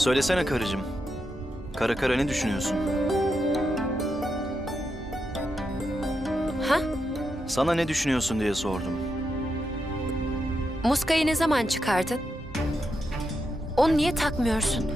Söylesene karıcığım. Kara kara ne düşünüyorsun? Ha? Sana ne düşünüyorsun diye sordum. Muskayı ne zaman çıkardın? Onu niye takmıyorsun?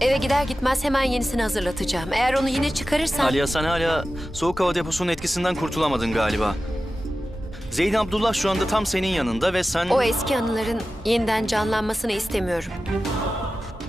Eve gider gitmez hemen yenisini hazırlatacağım. Eğer onu yine çıkarırsan... Aliye sen hala soğuk hava deposunun etkisinden kurtulamadın galiba. Zeyn Abdullah şu anda tam senin yanında ve sen... O eski anıların yeniden canlanmasını istemiyorum.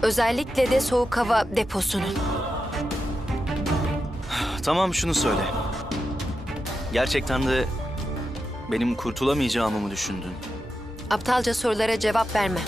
Özellikle de soğuk hava deposunun. Tamam şunu söyle. Gerçekten de benim kurtulamayacağımı mı düşündün? Aptalca sorulara cevap verme.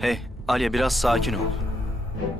Hey Aliye biraz sakin ol.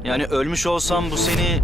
Yani ölmüş olsam bu seni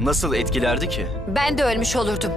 nasıl etkilerdi ki? Ben de ölmüş olurdum.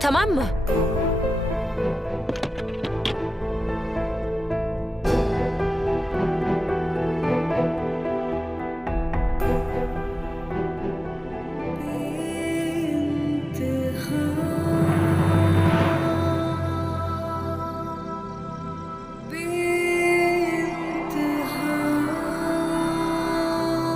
Tamam mı?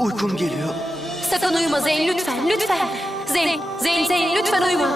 Uykum geliyor. Sakın uyuma Zeyn lütfen, lütfen. Zeyn, Zeyn, Zeyn lütfen uyuma.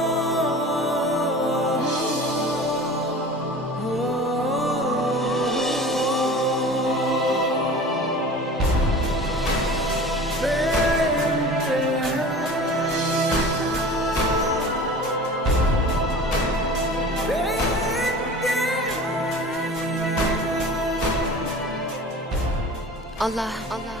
Allah, Allah.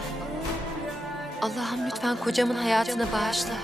Allah'ım lütfen kocamın hayatını bağışla.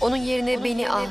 Onun yerine beni al.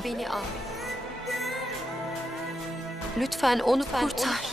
Lütfen onu kurtar.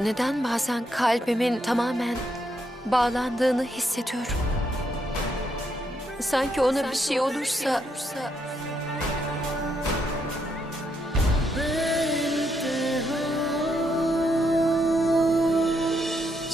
Neden bazen kalbimin tamamen bağlandığını hissediyorum. Sanki ona bir şey olursa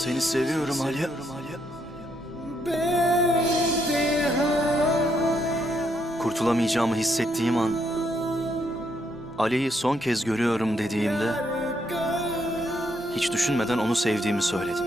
Seni seviyorum Aliye. Kurtulamayacağımı hissettiğim an Ali'yi son kez görüyorum dediğimde hiç düşünmeden onu sevdiğimi söyledim.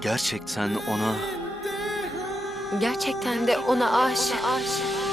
Gerçekten ona gerçekten de ona aşık. लाए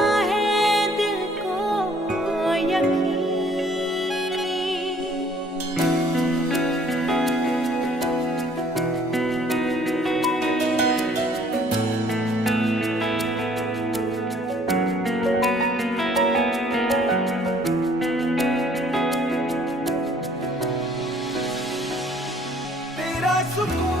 suporte.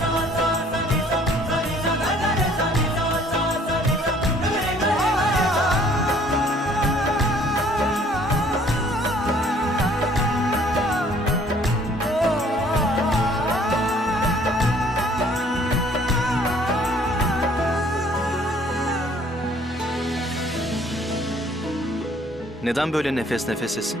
Neden böyle nefes nefesesin?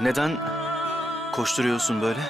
Neden koşturuyorsun böyle?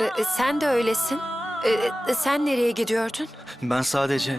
E, e sen de öylesin. E, e, sen nereye gidiyordun? Ben sadece...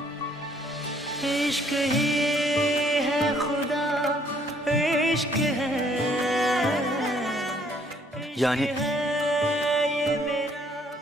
Yani...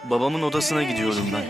Babamın odasına gidiyorum ben.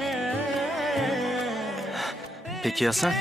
Peki ya sen?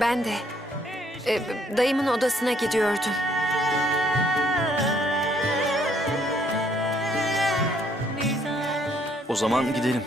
Ben de. E, dayımın odasına gidiyordum. O zaman gidelim.